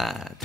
light.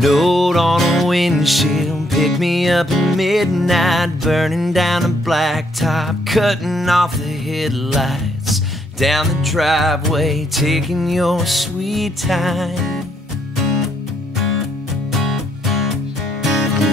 Note on a windshield, pick me up at midnight, burning down a blacktop, cutting off the headlights, down the driveway, taking your sweet time.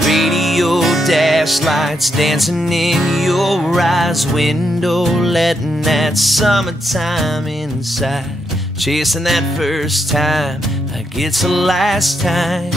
Radio dash lights dancing in your eyes window, letting that summertime inside. Chasing that first time like it's the last time.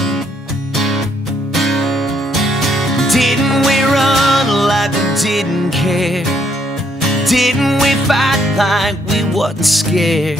Didn't we run like we didn't care? Didn't we fight like we wasn't scared?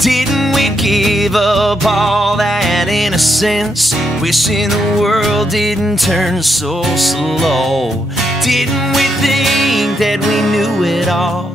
Didn't we give up all that innocence? Wishing the world didn't turn so slow. Didn't we think that we knew it all?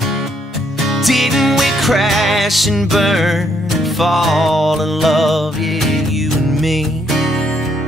Didn't we crash and burn, and fall in love, yeah, you and me?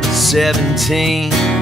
17.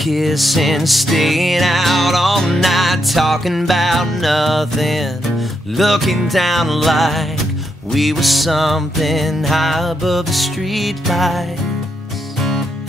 Kissing, staying out all night, talking about nothing, looking down like we were something high above the street lights.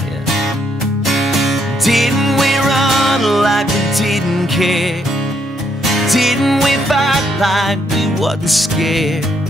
Yeah. Didn't we run like we didn't care? Didn't we fight like we wasn't scared?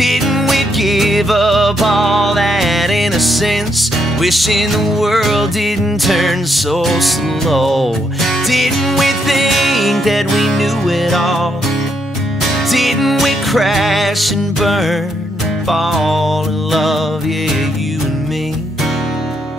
Didn't we give up all that innocence? Wishing the world didn't turn so slow. Didn't we think that we knew it all? Didn't we crash and burn, fall in love, yeah, you and me?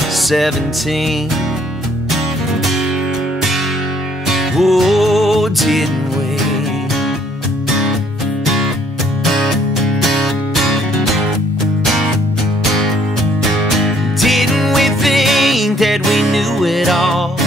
17. Oh, didn't? That we knew it all?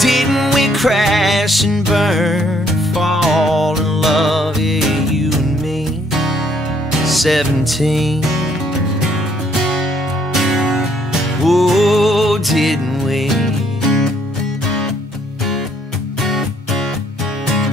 Didn't we crash and burn, fall in love, yeah, you and me? 17. Oh, didn't we?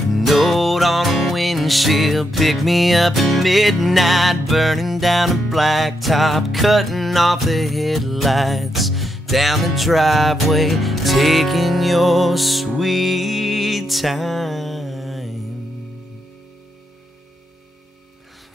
Note on a windshield, pick me up at midnight, burning down a blacktop, cutting off the headlights, down the driveway, taking your sweet time.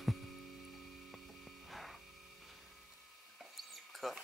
Cut.